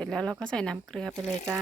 สร็จแล้วเราก็ใส่น้ำเกลือไปเลยจ้า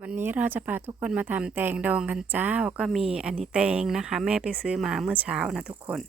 วันนี้เราจะพาทุกคนมาทำแตงดองกันจ้า ก็มีอันนี้แตงนะคะ แม่ไปซื้อมาเมื่อเช้านะทุกคน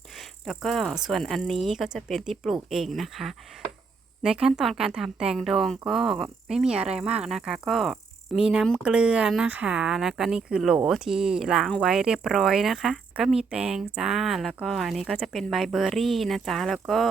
แล้วก็ส่วนอันนี้ก็จะเป็นที่ปลูกเองนะคะ ในขั้นตอนการทำแตงดองก็ไม่มีอะไรมากนะคะ ก็ มีน้ำเกลือนะคะ แล้วก็นี่คือโหลที่ล้างไว้เรียบร้อยนะคะ ก็มีแตงจ้า แล้วก็อันนี้ก็จะเป็นใบเบอร์รี่นะจ๊ะ แล้วก็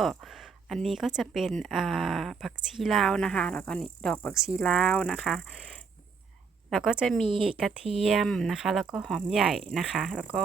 อันนี้ก็จะเป็นผักชีลาวนะคะ แล้วก็นี่ดอกผักชีลาวนะคะ แล้วก็จะมีกระเทียมนะคะ แล้วก็หอมใหญ่นะคะ แล้วก็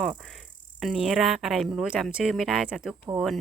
อันนี้รากอะไรไม่รู้จำชื่อไม่ได้จ้ะทุกคน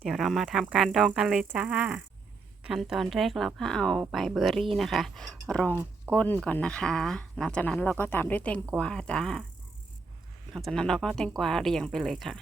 เดี๋ยวเรามาทำการดองกันเลยจ้า ขั้นตอนแรกเราก็เอาใบเบอร์รี่นะคะ รองก้นก่อนนะคะ หลังจากนั้นเราก็ตามด้วยแตงกวาจ้าหลังจากนั้นเราก็แตงกวาเรียงไปเลยค่ะ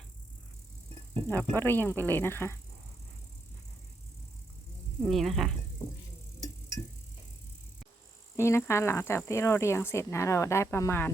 เราก็เรียงไปเลยนะคะ นี่นะคะ นี่นะคะหลังจากที่เราเรียงเสร็จนะเราได้ประมาณ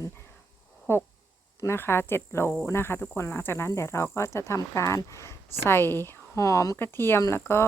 6นะคะ7โหลนะคะ ทุกคนหลังจากนั้นเดี๋ยวเราก็จะทำการใส่หอมกระเทียมแล้วก็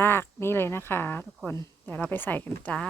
รากนี่เลยนะคะ ทุกคนเดี๋ยวเราไปใส่กันจ้า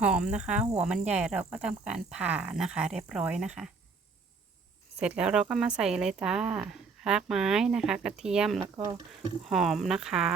หอมนะคะ หัวมันใหญ่เราก็ทำการผ่านะคะ เรียบร้อยนะคะ เสร็จแล้วเราก็มาใส่เลยจ้ารากไม้นะคะ กระเทียมแล้วก็หอมนะคะ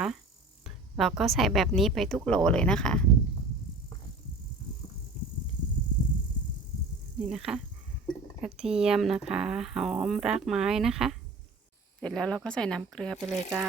เราก็ใส่แบบนี้ไปทุกโหลเลยนะคะ นี่นะคะ กระเทียมนะคะ หอมรากไม้นะคะ เสร็จแล้วเราก็ใส่น้ำเกลือไปเลยจ้า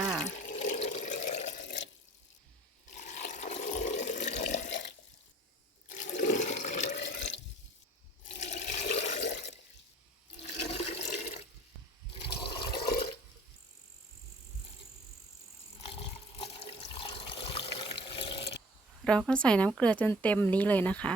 เราก็ใส่น้ำเกลือจนเต็มนี้เลยนะคะ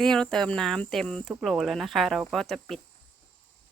นี่เราเติมน้ำเต็มทุกโหลแล้วนะคะ เราก็จะปิด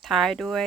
ท้ายด้วย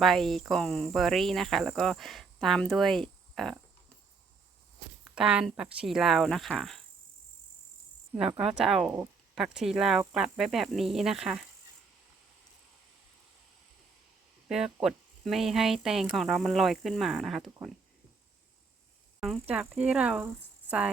ใบของเบอร์รี่นะคะ แล้วก็ตามด้วยก้านผักชีลาวนะคะเราก็จะเอาผักชีลาวกลัดไว้แบบนี้นะคะ เพื่อกดไม่ให้แตงของเรามันลอยขึ้นมานะคะ ทุกคน หลังจากที่เรา ใส่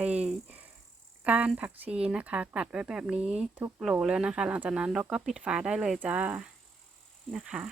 ก้านผักชีนะคะกลัดไว้แบบนี้ทุกโหลแล้วนะคะ หลังจากนั้นเราก็ปิดฝาได้เลยจ้านะคะ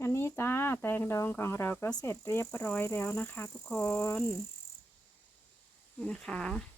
อันนี้จ้าแตงดองของเราก็เสร็จเรียบร้อยแล้วนะคะ ทุกคนนะคะ